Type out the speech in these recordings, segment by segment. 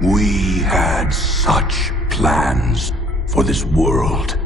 We had such plans for this world.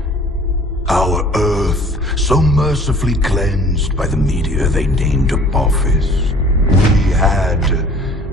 Our Earth, so mercifully cleansed by the meteor they named Apophis. We had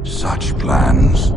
such plans,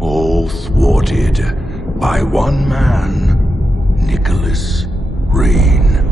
all thwarted by one man, Nicholas Raine.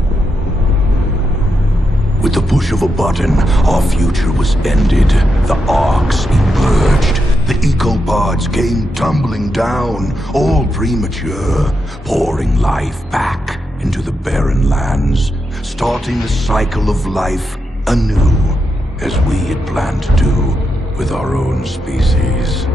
With the push of a button, our future was ended. The Arks emerged. The ecopods came tumbling down, all premature, pouring life back into the barren lands, starting the cycle of life anew, as we had planned to do with our own species.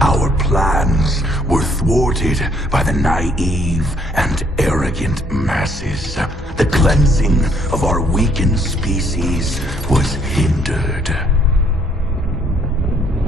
Our plans were thwarted by the naive and arrogant masses. The cleansing of our weakened species was hindered.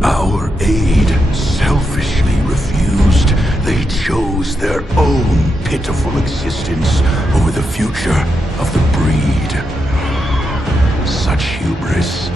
Our aid selfishly refused. They chose their own pitiful existence over the future of the breed. Such hubris.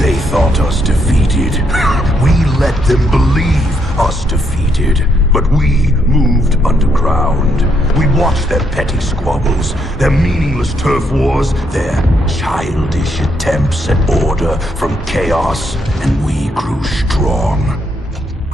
They thought us defeated. We let them believe us defeated. But we moved underground. We watched their petty squabbles, their meaningless turf wars, their childish attempts at order from chaos, and we grew strong.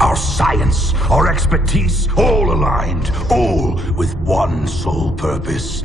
Our science, our expertise, all aligned, all with one sole purpose.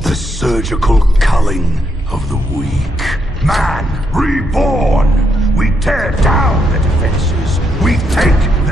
The surgical culling of the weak. Man reborn! We tear down the defenses.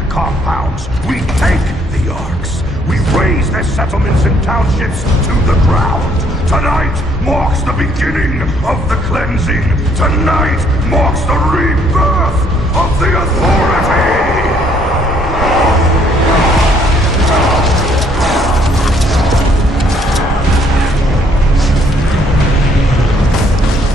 Their compounds. We take the Arks. We raze their settlements and townships to the ground. Tonight marks the beginning of the cleansing. Tonight marks the rebirth of the authority!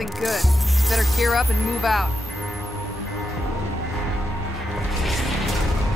Nothing good. Better gear up and move out.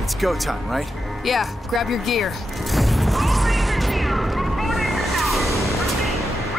It's go time, right? Yeah, grab your gear.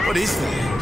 What is that?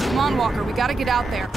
Come on, Walker, we gotta get out there.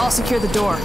I'll secure the door.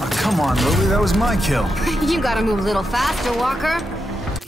Oh, come on, Lily, that was my kill. You gotta move a little faster, Walker.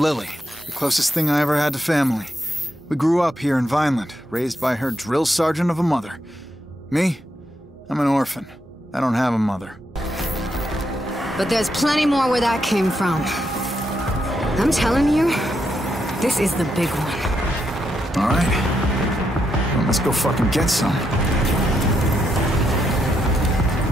Lily, the closest thing I ever had to family. We grew up here in Vineland, raised by her drill sergeant of a mother. Me? I'm an orphan. I don't have a mother. But there's plenty more where that came from. I'm telling you, this is the big one. All right. Well, let's go fucking get some.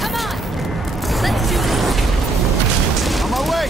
Come on! Let's do this! On my way!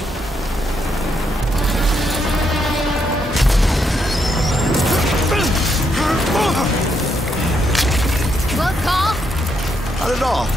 Close call. Not at all.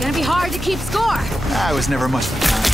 Gonna be hard to keep score. I was never much of a time.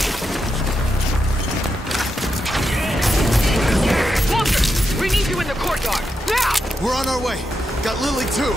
Got Lily too.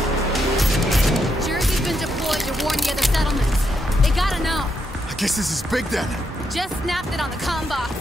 Jersey's been deployed to warn the other settlements. They gotta know. I guess this is big then. Just snapped it on the comm box.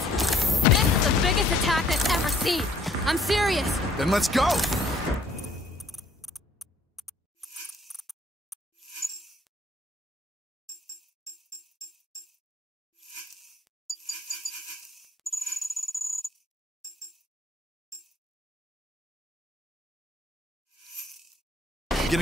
This is the biggest attack they've ever seen. I'm serious. Then let's go.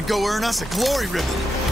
Go earn us a glory ribbon.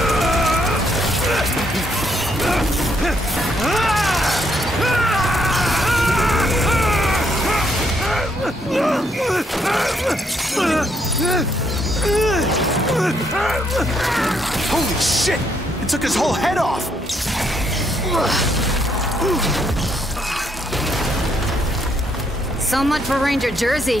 Jersey.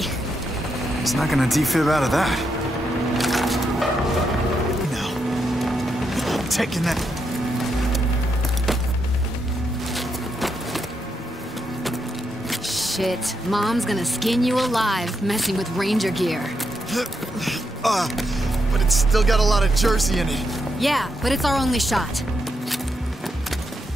He's not gonna defib out of that. No. I'm taking that. Shit, Mom's gonna skin you alive messing with Ranger gear. Uh, but it's still got a lot of Jersey in it. Yeah, but it's our only shot.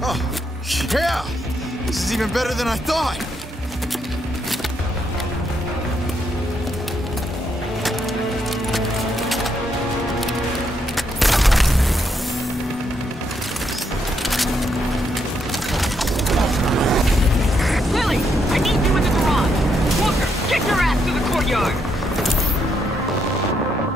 Oh, yeah! This is even better than I thought!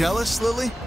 Jealous, Lily?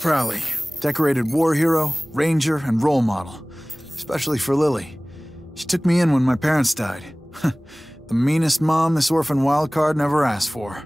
Prowley, decorated war hero, ranger, and role model. Especially for Lily. She took me in when my parents died. the meanest mom this orphan wildcard never asked for.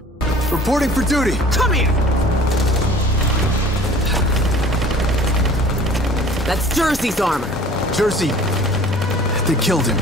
Reporting for duty! Come here. That's Jersey's armor. Jersey, they killed him.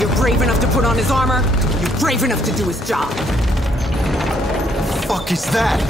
You're brave enough to put on his armor. You're brave enough to do his job. Fuck is that?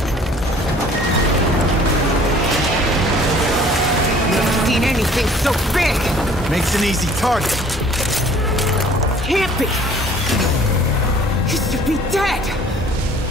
Never seen anything so big. Makes an easy target. Can't be. He should be dead.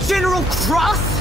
General Cross?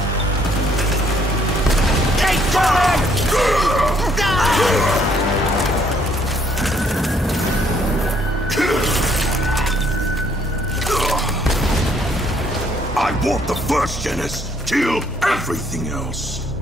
I want the first Genis. Kill everything else.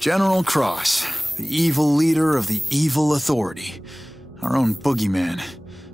General Cross, the evil leader of the evil authority. Our own boogeyman.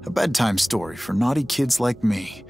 A bedtime story for naughty kids like me.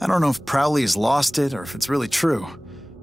I don't know if Prowley has lost it or if it's really true.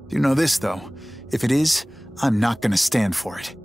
Do you know this, though? If it is, I'm not gonna stand for it.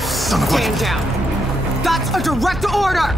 Son of a... Stand down. That's a direct order.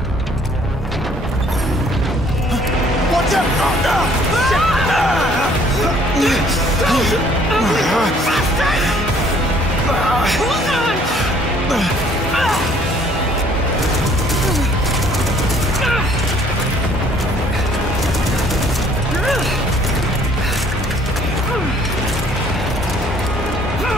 Watch out!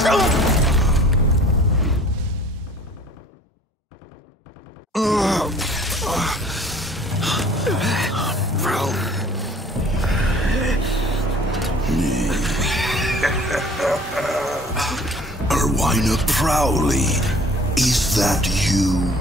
Erwina Prowley, is that you?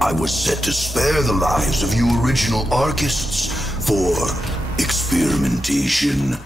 I was set to spare the lives of you original Archists for experimentation.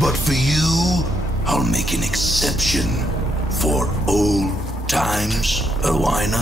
But for you, I'll make an exception for old times, Erwina.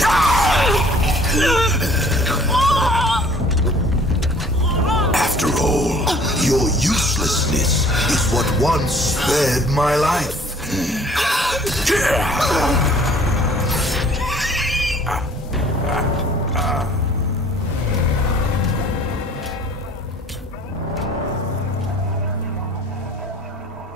Ah! After all, your uselessness is what once spared my life.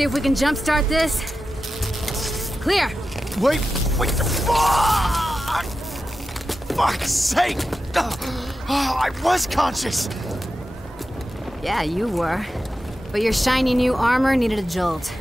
See if we can jumpstart this. Clear. Wait, wait, fuck! Fuck's sake! Oh, I was conscious! Yeah, you were. But your shiny new armor needed a jolt.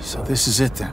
So this is it then?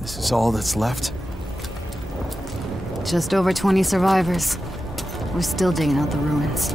This is all that's left? Just over 20 survivors. We're still digging out the ruins.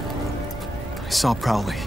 I saw Prowley.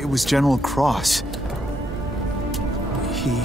It was General Cross. He...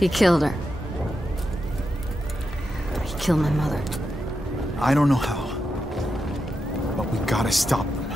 He killed her. He killed my mother. I don't know how. But we gotta stop them.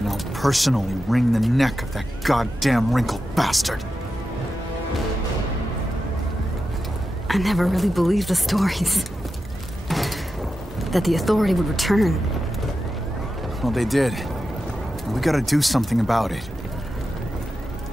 And I'll personally wring the neck of that goddamn wrinkled bastard. I never really believed the stories. That the authority would return. Well, they did. We gotta do something about it.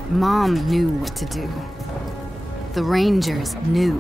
Mom knew what to do. The Rangers knew.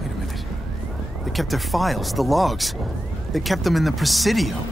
Wait a minute. They kept their files, the logs. They kept them in the Presidio.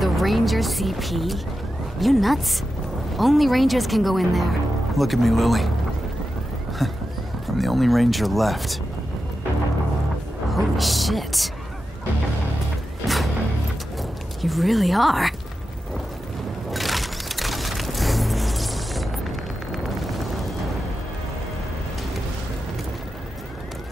The Ranger CP? You nuts? Only Rangers can go in there. Look at me, Lily. I'm the only ranger left. Holy shit. You really are.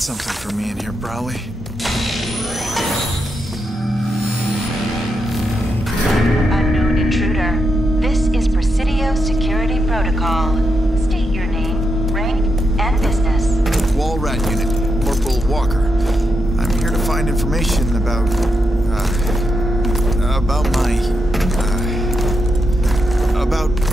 Something for me in here, Prowley.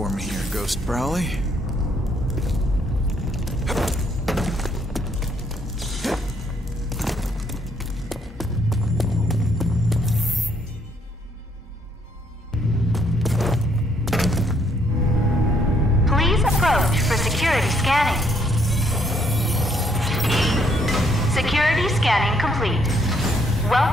for me here, Ghost bro.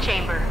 chamber.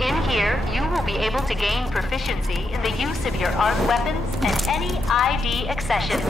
In here, you will be able to gain proficiency in the use of your arm weapons and any ID accessions.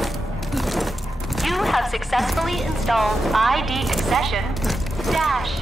You have successfully installed ID accession Dash.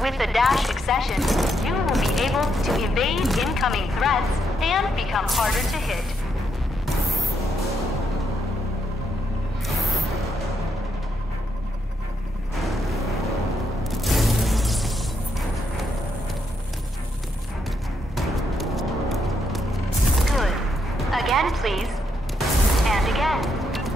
With the Dash accession, you will be able to evade incoming threats and become harder to hit.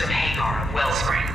Loosum Hagar of Wellspring.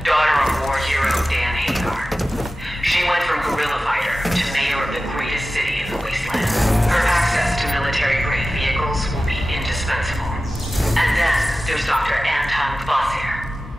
Daughter of war hero Dan Hagar. She went from guerrilla fighter to mayor of the greatest city in the wasteland. Her access to military-grade vehicles will be indispensable. And then there's Dr. Anton Kvasir,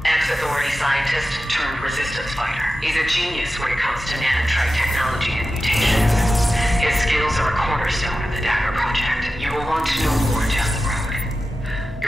ex-authority scientist turned resistance fighter. He's a genius when it comes to nanotrite technology and mutations. His skills are a cornerstone of the Dagger Project. You will want to know more road.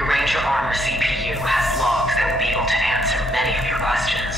Ranger Armor CPU has logs that will be able to answer many of your questions.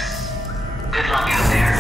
Good luck out there,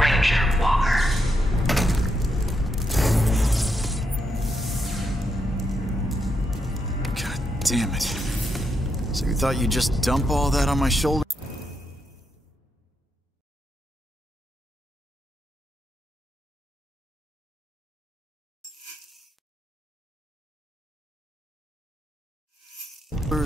Ranger Walker. God damn it. So you thought you'd just dump all that on my shoulder?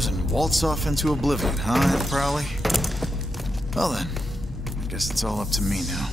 And waltz off into oblivion, huh, Prowley? Well then, I guess it's all up to me now.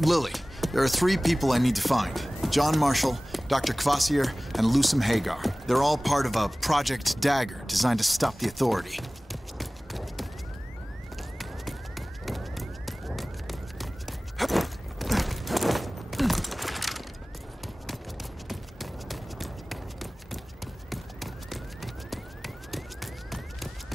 Lily, there are three people I need to find. John Marshall, Dr. Kvasir, and Loosum Hagar. They're all part of a Project Dagger designed to stop the Authority.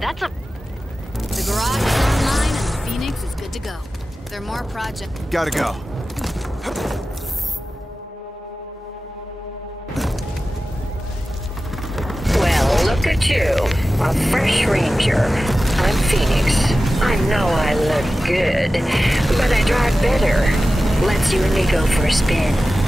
That's a The garage is online and the Phoenix is good to go. There are more projects. Gotta go. Well, look at you. A fresh ranger. I'm Phoenix. I know I look good, but I drive better. Let's you and me go for a spin.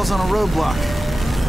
On a roadblock.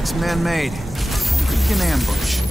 It's man-made. Think an ambush.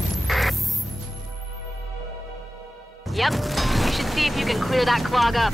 Yep. You should see if you can clear that clog up.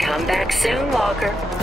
Come back soon, Walker.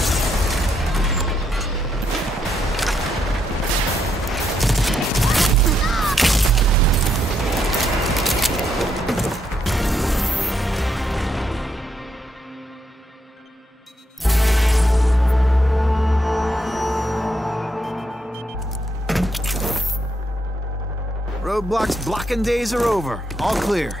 Blocking days are over. All clear.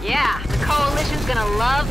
Yeah, the Coalition's gonna love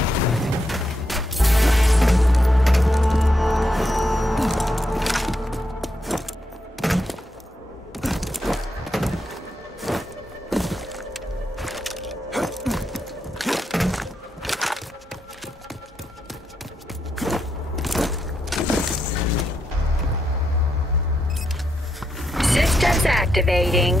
Systems activating.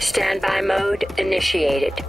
Standby mode initiated.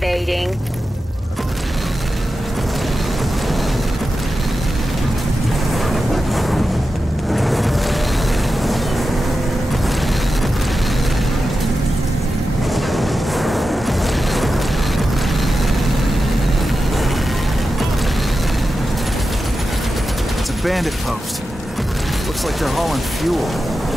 Systems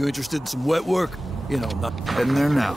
You interested in some wet work? You know, not... Heading there now.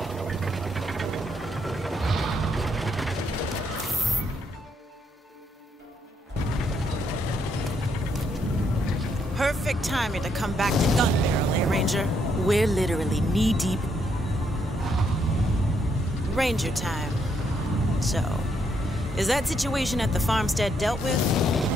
Perfect timing to come back to Gun Barrel, eh, Ranger? We're literally knee deep. Ranger time. So, is that situation at the farmstead dealt with?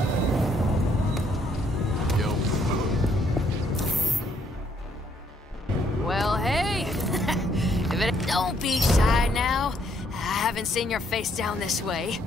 Haven't seen your face down this way.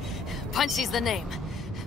Punchy's the name.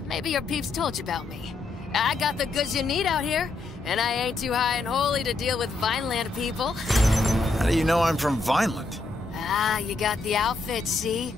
Maybe your peeps told you about me. I got the goods you need out here, and I ain't too high and holy to deal with Vineland people. How do you know I'm from Vineland? Ah, you got the outfit, see?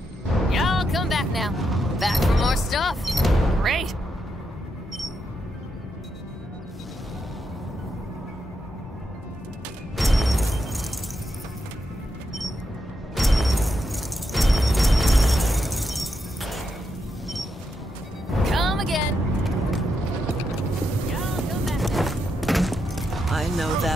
Y'all come back now. Back for more stuff. Great.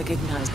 Recognized.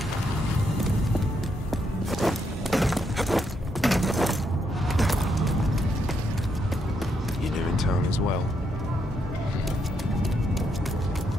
You new in town as well?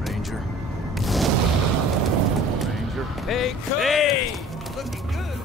Ranger. Ranger. Hey, Cook! Hey! Looking good.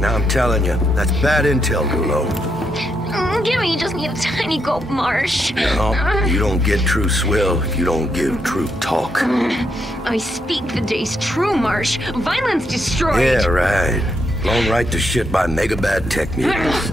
Now I'm telling you, that's bad intel, Gulo. Mm, Gimme just need a tiny gulp, Marsh. No, you don't get true swill if you don't give true talk. I speak the day's true, Marsh. Violence destroyed. Yeah, right. Blown right to shit by mega bad tech mutants.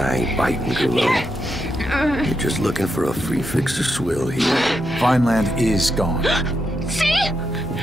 I ain't biting, Gulo. You're just looking for a free fix to swill here. Vineland is gone. See?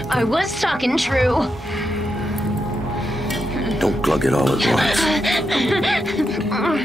I was talking true. Don't glug it all at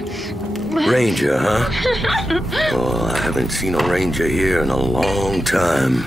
once. Ranger, huh? Oh, I haven't seen a ranger here in a long time.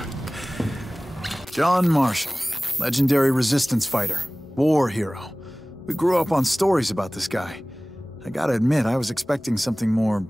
John Marshall, legendary resistance fighter, war hero. We grew up on stories about this guy. I gotta admit, I was expecting something more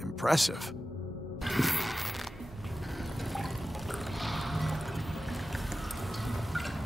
impressive.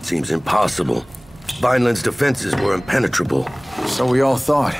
Seems impossible. Vineland's defenses were impenetrable. So we all thought.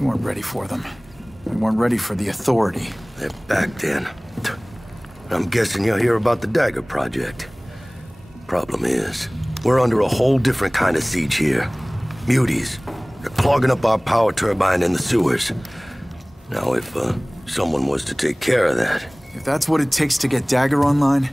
We weren't ready for them. We weren't ready for the authority. They're back then. I'm guessing you'll hear about the Dagger Project. Problem is, we're under a whole different kind of siege here. Muties. They're clogging up our power turbine in the sewers. Now, if uh, someone was to take care of that, If that's what it takes to get Dagger online,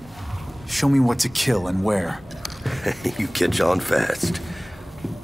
show me what to kill and where. you catch on fast.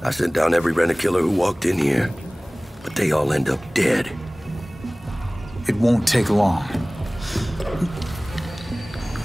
I sent down every rent-a-killer who walked in here, but they all end up dead. It won't take long.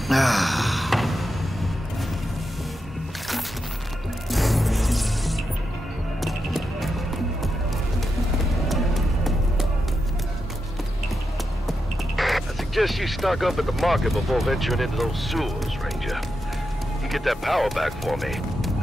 Ah. I suggest you stock up at the market before venturing into those sewers, Ranger. You get that power back for me,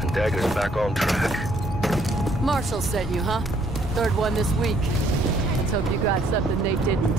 and Dagger's back on track. Marshall sent you, huh? Third one this week. Let's hope you got something they didn't.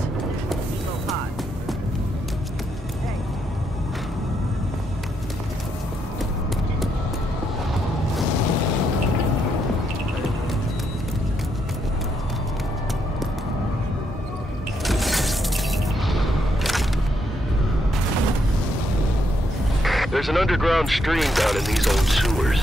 There's an underground stream down in these old sewers.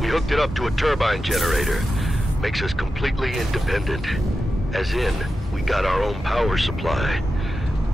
We hooked it up to a turbine generator. Makes us completely independent. As in, we got our own power supply.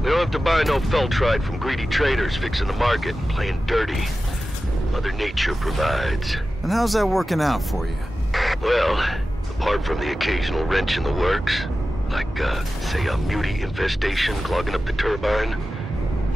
We don't have to buy no feltrite from greedy traders fixing the market and playing dirty. Mother Nature provides. And how's that working out for you? Well, apart from the occasional wrench in the works, like, uh, say a muty infestation clogging up the turbine,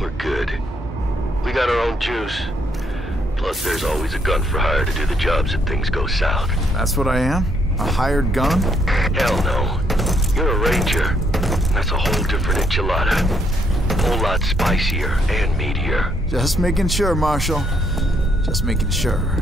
we're good. We got our own juice. Plus, there's always a gun for hire to do the jobs if things go south. That's what I am? A hired gun? Hell no. You're a ranger. That's a whole different enchilada. Whole lot spicier and meatier. Just making sure, Marshall. Just making sure.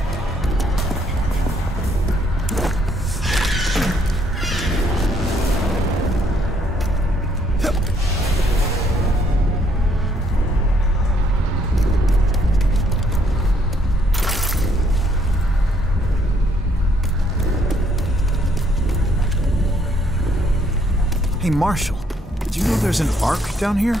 Marshall, did you know there's an ark down here?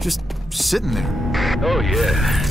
Just sitting there. Oh, yeah.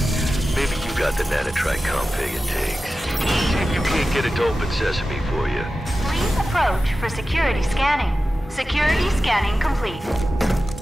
Maybe you got the nanotrite config it takes. See if you can't get it to open sesame for you. Please approach for security scanning. Security scanning complete.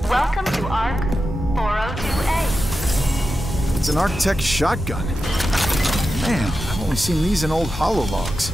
Welcome to Ark 402A. It's an Arctech shotgun. Man, I've only seen these in old holologs.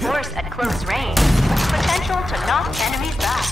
Force at close range, with potential to knock enemies back.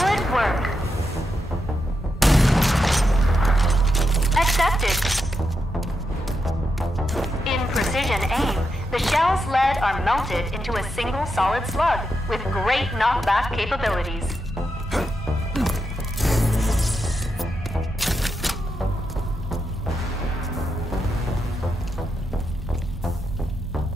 Good work. Accepted. In precision aim, the shell's lead are melted into a single solid slug with great knockback capabilities.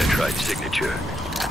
Nanotrite signature.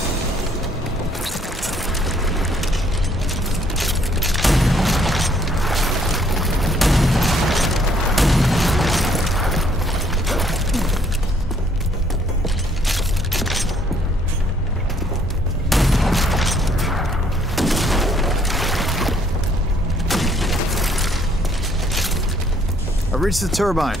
The turbine.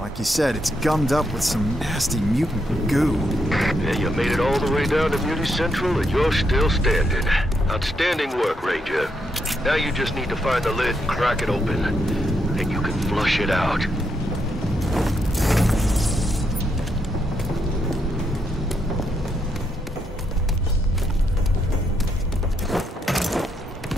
Like you said, it's gummed up with some nasty mutant goo. Yeah, you made it all the way down to Muty Central and you're still standing. Outstanding work, Ranger. Now you just need to find the lid and crack it open. And you can flush it out.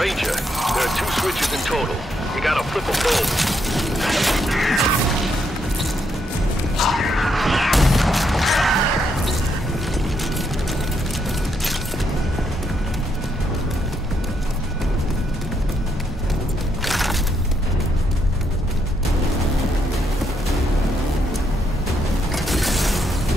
Ranger, there are two switches in total. You gotta flip them both.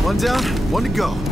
One down, one to go.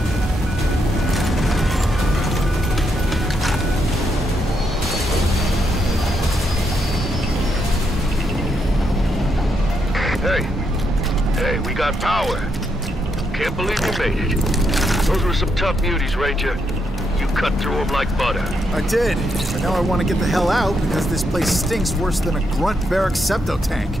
Barrack septo tank.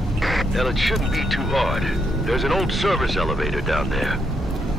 Well, it shouldn't be too hard. There's an old service elevator down there.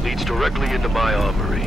Leads directly into my armory.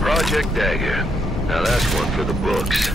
Project Dagger. Now that's one for the books.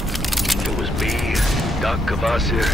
It was me, Doc Kvasir,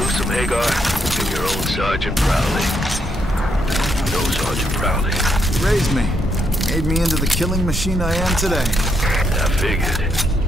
Loosum Hagar, your own Sergeant Prowley. No Sergeant Prowley. Raised me. Made me into the killing machine I am today. I figured.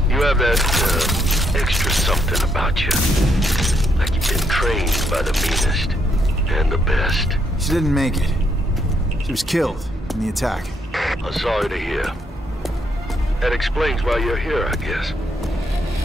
You have that, uh, extra something about you. Like you've been trained by the meanest and the best. She didn't make it. She was killed in the attack. I'm sorry to hear. That explains why you're here, I guess.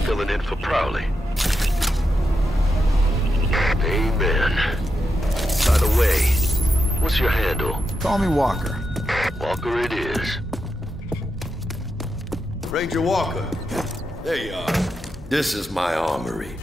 Filling in for Prowley. Amen. By the way, what's your handle? Call me Walker. Walker it is. Ranger Walker. There you are. This is my armory.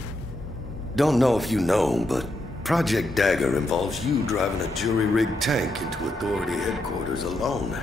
Don't know if you know, but Project Dagger involves you driving a jury-rigged tank into Authority headquarters alone.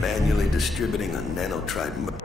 Manually distributing a nanotrite...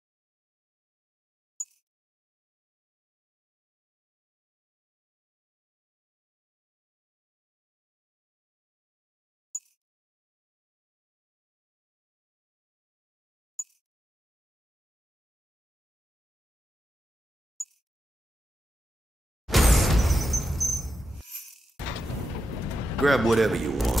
Grab whatever you want. You'll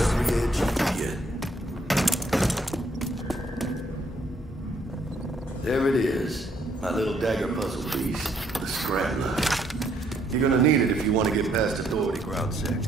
every edge you get. There it is. My little dagger puzzle piece. The Scrabbler. You're gonna need it if you want to get past Authority ground sec.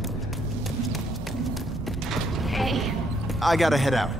Hey. I gotta head out.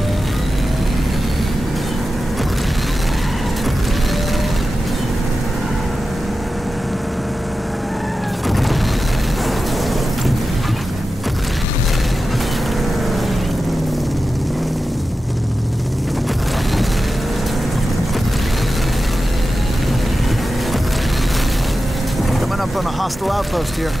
Hostile outpost here.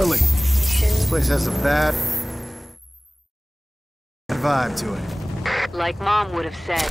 Lily, this place has a bad vibe to it. Like Mom would have said,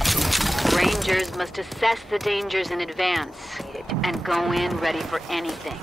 Rangers must assess the dangers in advance and go in ready for anything.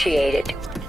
appreciated.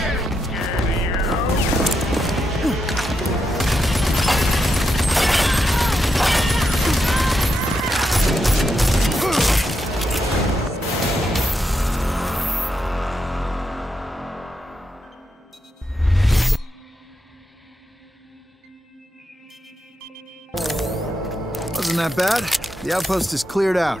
That bad. The outpost is cleared out.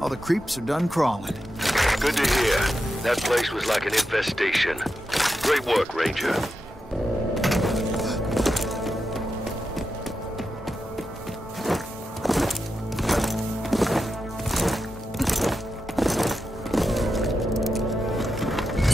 All the creeps are done crawling. Good to hear. That place was like an infestation. Great work, Ranger.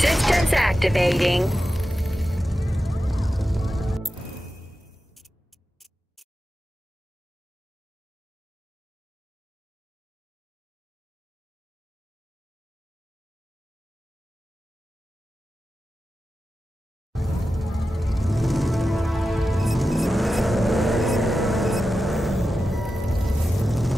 Systems activating.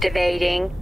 Activating.